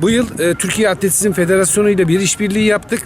Bu yıl e, Türkiye Atletizm Federasyonu ile bir işbirliği yaptık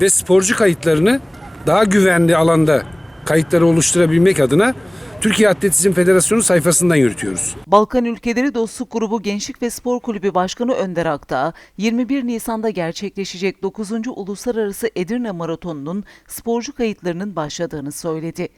ve sporcu kayıtlarını daha güvenli alanda kayıtları oluşturabilmek adına Türkiye Atletizm Federasyonu sayfasından yürütüyoruz. Balkan Ülkeleri Dostluk Grubu Gençlik ve Spor Kulübü Başkanı Önder Akdağ, 21 Nisan'da gerçekleşecek 9. Uluslararası Edirne Maratonu'nun sporcu kayıtlarının başladığını söyledi.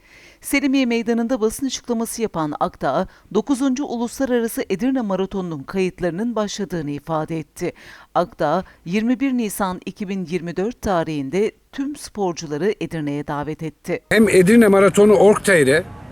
Selimiye Meydanı'nda basın açıklaması yapan Akdağ, 9. Uluslararası Edirne Maratonu'nun kayıtlarının başladığını ifade etti. Akdağ, 21 Nisan 2024 tarihinde tüm sporcuları Edirne'ye davet etti. Hem Edirne Maratonu Org.tr'e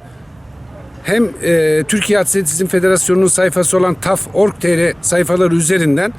hem e, Türkiye Atletizm Federasyonu'nun sayfası olan TAF Org.tr sayfaları üzerinden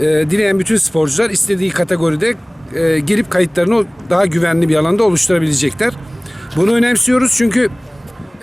e, dileyen bütün sporcular istediği kategoride e, girip kayıtlarını daha güvenli bir alanda oluşturabilecekler. Bunu önemsiyoruz çünkü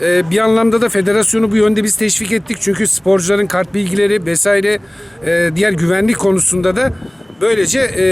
e, bir anlamda da federasyonu bu yönde biz teşvik ettik. Çünkü sporcuların kart bilgileri vesaire e, diğer güvenlik konusunda da böylece e,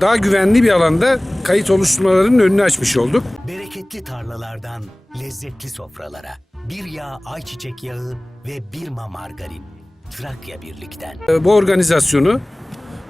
daha güvenli bir alanda kayıt oluşturmalarının önünü açmış olduk. Bereketli tarlalardan lezzetli sofralara. Bir yağ ayçiçek yağı ve Birma margarin. Trakya Birlik'ten. E, bu organizasyonu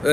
e,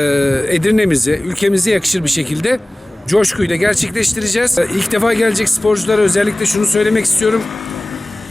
Edirne'mize, ülkemize yakışır bir şekilde coşkuyla gerçekleştireceğiz. E, İlk defa gelecek sporculara özellikle şunu söylemek istiyorum.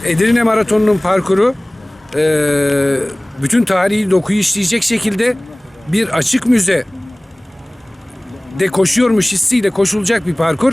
Edirne Maratonu'nun parkuru e, bütün tarihi dokuyu işleyecek şekilde bir açık müze de koşuyormuş hissiyle koşulacak bir parkur.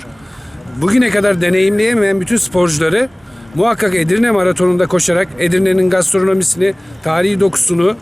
Bugüne kadar deneyimleyemeyen bütün sporcuları muhakkak Edirne Maratonu'nda koşarak Edirne'nin gastronomisini, tarihi dokusunu,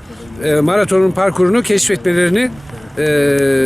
e, maratonun parkurunu keşfetmelerini e,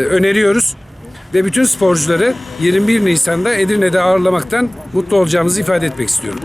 öneriyoruz. Ve bütün sporcuları 21 Nisan'da Edirne'de ağırlamaktan mutlu olacağımızı ifade etmek istiyorum.